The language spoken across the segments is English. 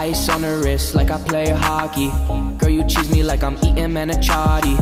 Ice on the wrist like I play hockey. Girl, you cheese me like I'm eating manichati.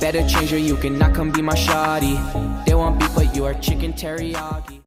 Better change her, you cannot come be my shoddy. They want beef, but you are chicken teriyaki.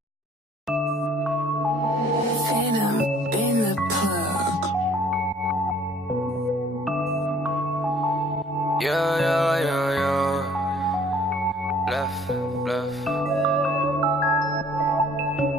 Phantom in the plug. Yeah, yeah, yeah, yeah. Left, left.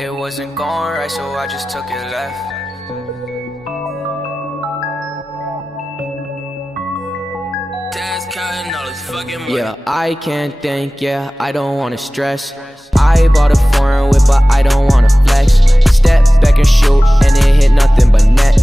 It wasn't going right, so I just took it left. Yeah, I can't think, yeah, I don't wanna stress. I bought a foreign whip, but I don't wanna flex. Step back and shoot, and it hit nothing but net.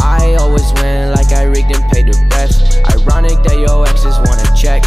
I always win like I rigged and paid the rest. Ironic that your exes wanna check.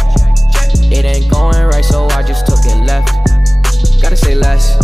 It ain't going right, so I just took it left. Gotta say less,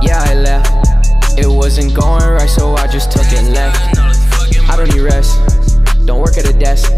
yeah, I left. It wasn't going right, so I just took it left. I don't need rest. Don't work at a desk.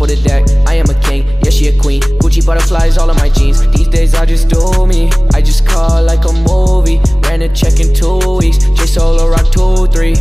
Shuffle the deck. I am a king. Yeah, she a queen. Gucci butterflies all on my jeans. These days I just do me. I just call like a movie. Ran a check in two weeks. J Solo rock two three.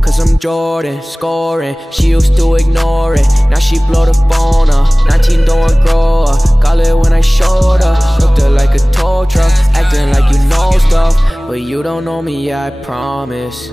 Cause I'm Jordan, scoring. She used to ignore it. Now she blow the phone up. 19 don't grow up. Call it when I showed up. Looked her like a tow truck. Acting like you know stuff. But you don't know me, I promise.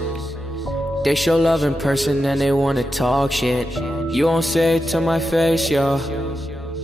They show love in person and they wanna talk shit. You won't say it to my face, yo.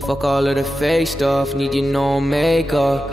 Fuck all of the fake stuff, need you no makeup.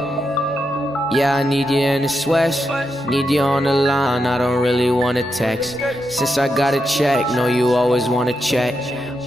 Yeah, I need you in the sweats. Need you on the line, I don't really wanna text. Since I got a check, know you always wanna check.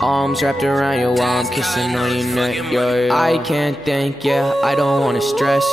Arms wrapped around you while I'm kissing on your neck, yo. I can't think, yeah, I don't wanna stress.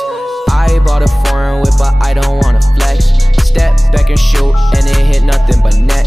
I bought a foreign whip, but I don't wanna flex. Step back and shoot, and it hit nothing but net.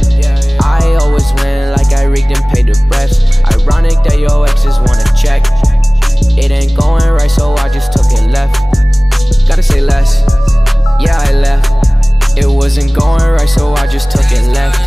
Exes wanna check. It ain't going right, so I just took it left. Gotta say less, yeah, I left. It wasn't going right, so I just took it left.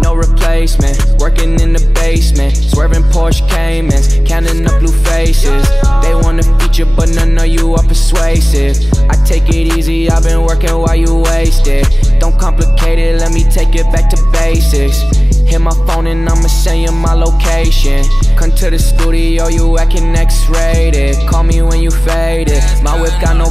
No replacement, working in the basement, swerving Porsche Caymans, counting up blue faces. They wanna feature, but none of you are persuasive. Take it easy, I've been working while you wasted. Don't complicate it, let me take it back to basics. Hit my phone and I'ma send you my location. Come to the studio, you acting X-rated. Call me when you faded. My whip got no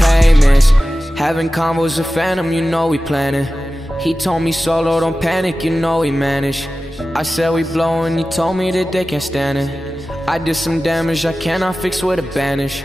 payments. Having combos a phantom, you know we planning. He told me solo, don't panic, you know we managed. I said we blow and he told me that they can't stand it. I did some damage I cannot fix with a banish.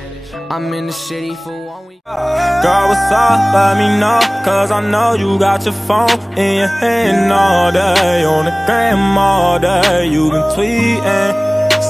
I'm in the city for one week. Girl, what's up? Let me know, cause I know you got your phone in your hand all day. On the gram all day, you been tweeting,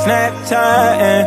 Snapchatting,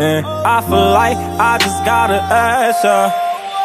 and I feel like I just gotta ask ya.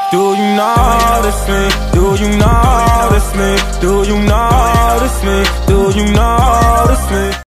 Do you notice me? Do you notice me? Do you notice me? Do you notice me?